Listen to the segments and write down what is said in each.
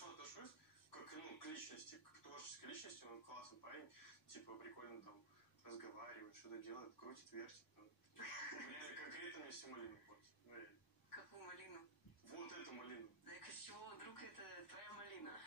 хорошо отношусь, как ну, к личности, как к творческой личности. Он классный парень. Типа, прикольно там разговаривает, что-то делает, крутит, вертит. Ну, реально, конкретно мне все малину. Ну, реально. Какую малину? Вот эту малину. Да и с чего вдруг это твоя малина?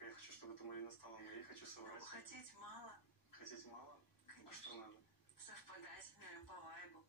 Я хочу, чтобы эта малина стала моей, хочу Ну, соврать. хотеть мало, Хотите мало? А что конечно. надо? Совпадать, наверное, по вайбу.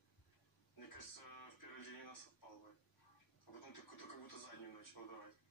Мне кажется, в первый день нас совпал бы. А потом ты, ты как будто заднюю начал давать.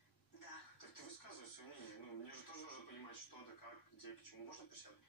Высказывай свое мнение. Ну, мне же тоже нужно понимать, что да как, где, к чему. Можно присядать?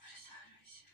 Присаживайся.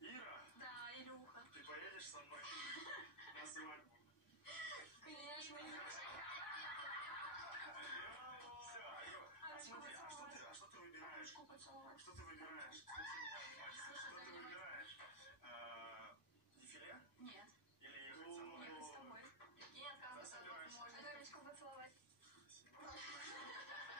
Ира, Да, Илюха. ты поедешь со мной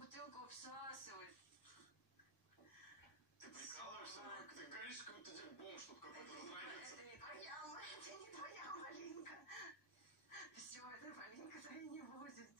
бутылку обсасывать. Ты прикалываешься? Ты говоришь, как будто тебе бомж тут какой-то разранится. Это не твоя, это не твоя малинка. Все, эта малинка твоей не будет.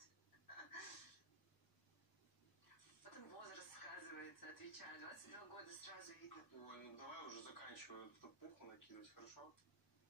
Потом возраст сказывается, отвечаю. 22 года сразу видно. Ой, ну давай уже заканчивай эту пуху накидывать, хорошо?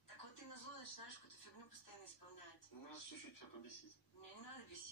Так вот ты на зло начинаешь какую-то фигню постоянно исполнять. Ну, надо чуть-чуть тебя побесить. Мне не надо бесить.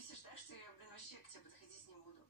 Ты выбесишь так, что я, блин, вообще к тебе подходить не буду.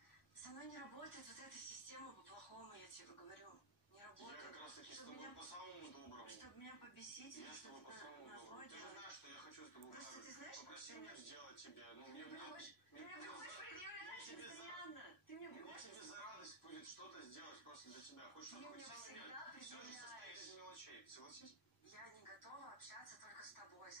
Со мной не работает вот эта система по-плохому, я тебе говорю. Не Я работает. как раз таки с Чтобы тобой меня, по самому доброму. чтобы меня побесить, Я с тобой что-то по самому на доброму. Ты же знаешь, что я хочу с тобой Просто ухаживать. ты знаешь, Попроси ты меня мне- сделать тебе. Ну, мне Ты мне хочешь, ты мне мне- хочешь предъявлять мне тебе за- постоянно. Ты мне Мне хочешь тебе за радость будет что-то сделать просто для тебя. Ты чтобы мне хоть сам всегда меня... Все же состоит из мелочей. Согласись? Я не готова общаться только с тобой с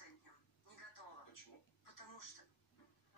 одним. Не готова. Почему? Потому что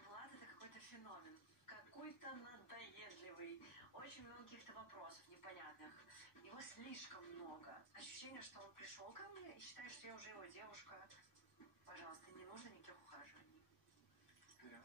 Влад это какой-то феномен. Какой-то надоедливый. Очень много каких-то вопросов непонятных. Его слишком много. Ощущение, что он пришел ко мне и считает, что я уже его девушка. Пожалуйста, не нужно никаких ухаживаний. Вперед.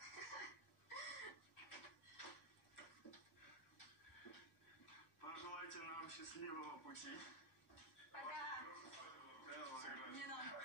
Пожелайте нам счастливого пути. Пока. Давай. Не надо.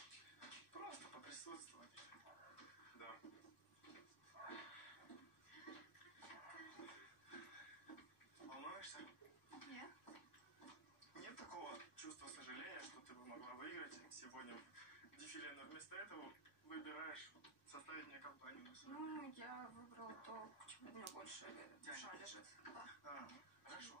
Вместо этого выбираешь составить мне компанию. Ну, я выбрала то, к чему у меня больше душа лежит. Да. А, хорошо.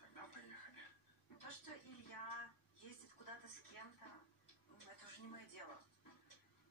Тогда поехали. То, что Илья ездит куда-то с кем-то, это уже не мое дело.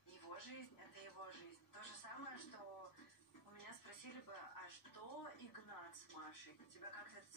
Его жизнь – это его жизнь. То же самое, что у меня спросили бы, а что Игнат с Машей? Тебя как-то это